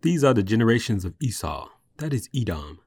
These are the generations of Esau, that is Edom.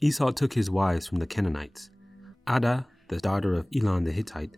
Esau took his wives from the Canaanites Adah, the daughter of Elon the Hittite,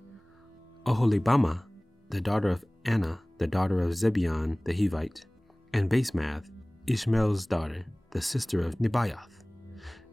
Oholibamah, the daughter of Anah, the daughter of Zibeon the Hivite, and Basemath, Ishmael's daughter, the sister of Nebaioth.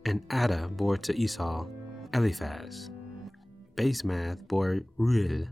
And Adah bore to Esau Eliphaz. Basemath bore Reuel,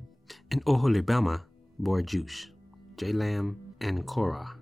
and Oholibamah bore Jeush, Jalam, and Korah.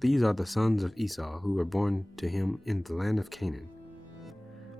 These are the sons of Esau who were born to him in the land of Canaan.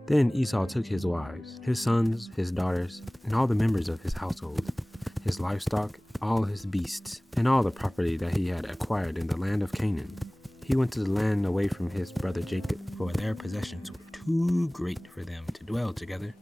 Then Esau took his wives, his sons, his daughters, and all the members of his household, his livestock, all his beasts, and all the property that he had acquired in the land of Canaan. He went to the land away from his brother Jacob, for their possessions were too great for them to dwell together.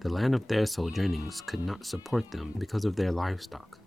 The land of their sojournings could not support them because of their livestock.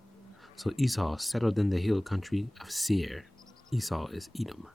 So Esau settled in the hill country of Seir. Esau is Edom.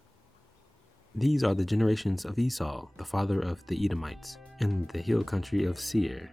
These are the generations of Esau, the father of the Edomites, in the hill country of Seir.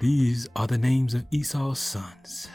These are the names of Esau's sons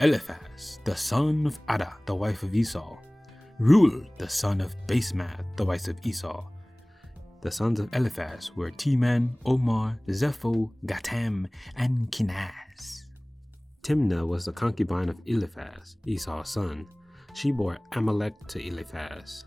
Eliphaz, the son of Adah, the wife of Esau, Reuel, the son of Basemath, the wife of Esau. The sons of Eliphaz were Teman, Omar, Zepho, Gatam, and Kenaz. Timna was the concubine of Eliphaz, Esau's son. She bore Amalek to Eliphaz.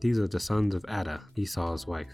These are the sons of Adah, Esau's wife.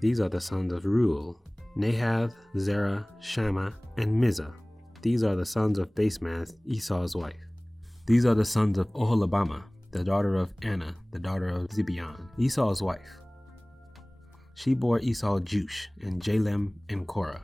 These are the sons of Reuel, Nahath, Zerah, Shammah, and Mizzah. These are the sons of Basemath, Esau's wife. These are the sons of Oholibamah, the daughter of Anah, the daughter of Zibeon, Esau's wife. She bore Esau Jeush, and Jalam, and Korah.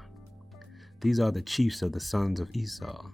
These are the chiefs of the sons of Esau.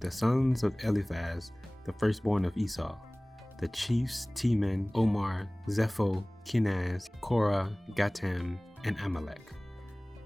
The sons of Eliphaz, the firstborn of Esau. The chiefs Teman, Omar, Zepho, Kenaz, Korah, Gatam, and Amalek.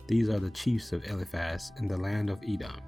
These are the chiefs of Eliphaz in the land of Edom.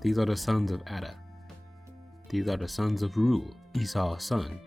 These are the sons of Adah. These are the sons of Reuel, Esau's son.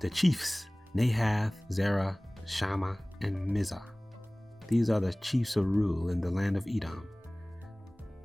The chiefs Nahath, Zerah, Shammah, and Mizzah. These are the chiefs of Reuel in the land of Edom.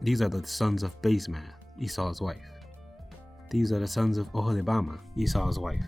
These are the sons of Basemath, Esau's wife. These are the sons of Oholibamah, Esau's wife.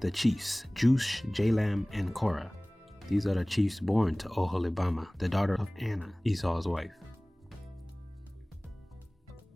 The chiefs Jeush, Jalam, and Korah. These are the chiefs born to Oholibamah, the daughter of Anah, Esau's wife.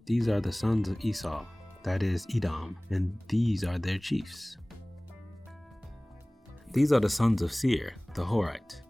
These are the sons of Esau, that is Edom, and these are their chiefs. These are the sons of Seir, the Horite,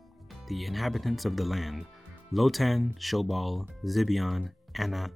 the inhabitants of the land Lotan, Shobal, Zibeon, Anah,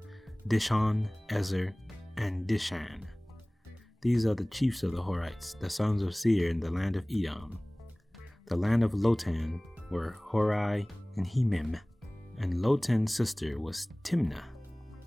Dishon, Ezer, and Dishan. These are the chiefs of the Horites, the sons of Seir in the land of Edom. The land of Lotan were Hori and Hemam, and Lotan's sister was Timna.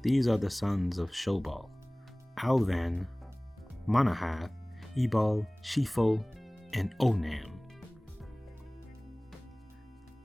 These are the sons of Shobal, Alvan, Manahath, Ebal, Shepho, and Onam.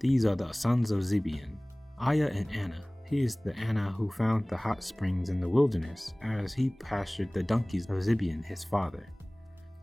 These are the sons of Zibeon, Aiah and Anah. He is the Anah who found the hot springs in the wilderness, as he pastured the donkeys of Zibeon his father.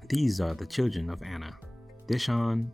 These are the children of Anah Dishon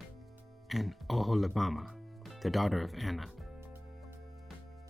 and Oholibamah, the daughter of Anah.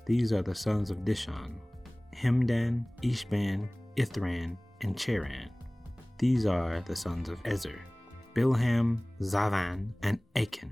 These are the sons of Dishon, Hemdan, Eshban, Ithran, and Cheran. These are the sons of Ezer, Bilhan, Zaavan, and Akan.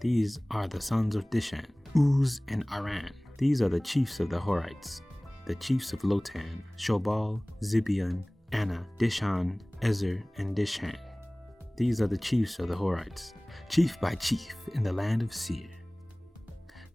These are the sons of Dishan, Uz, and Aran. These are the chiefs of the Horites, the chiefs of Lotan, Shobal, Zibeon, Anah, Dishan, Ezer, and Dishan. These are the chiefs of the Horites, chief by chief in the land of Seir.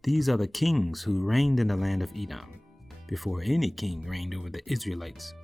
These are the kings who reigned in the land of Edom, before any king reigned over the Israelites.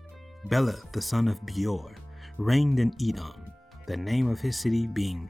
Bela, the son of Beor, reigned in Edom, the name of his city being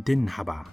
Dinhabah.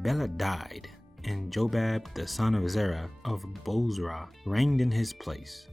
Bela died, and Jobab, the son of Zerah of Bozrah, reigned in his place.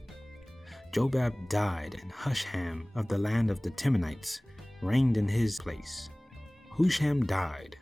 Jobab died, and Husham of the land of the Temanites reigned in his place. Husham died,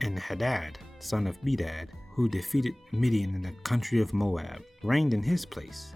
and Hadad, son of Bedad, who defeated Midian in the country of Moab, reigned in his place.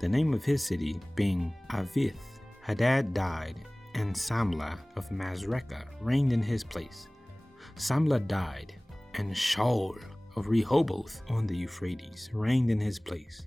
The name of his city being Avith. Hadad died, and Samlah of Masrekah reigned in his place. Samlah died, and Shaul of Rehoboth on the Euphrates reigned in his place.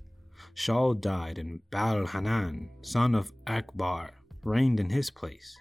Shaul died, and Baal Hanan, son of Achbor, reigned in his place.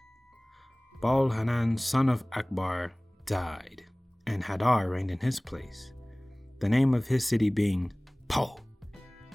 Baal Hanan, son of Achbor, died, and Hadar reigned in his place, the name of his city being Pau.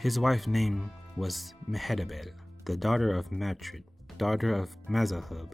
His wife's name was Mehetabel, the daughter of Matred, daughter of Mezahab.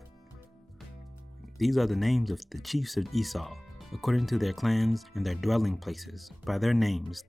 These are the names of the chiefs of Esau, according to their clans and their dwelling places, by their names.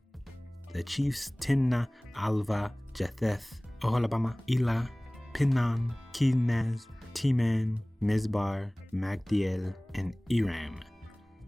The chiefs Timna, Alvah, Jetheth, Oholibamah, Elah, Pinon, Kenaz, Teman, Mizbar, Magdiel, and Iram.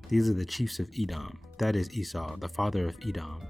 These are the chiefs of Edom, that is Esau, the father of Edom,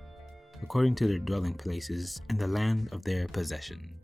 according to their dwelling places and the land of their possession.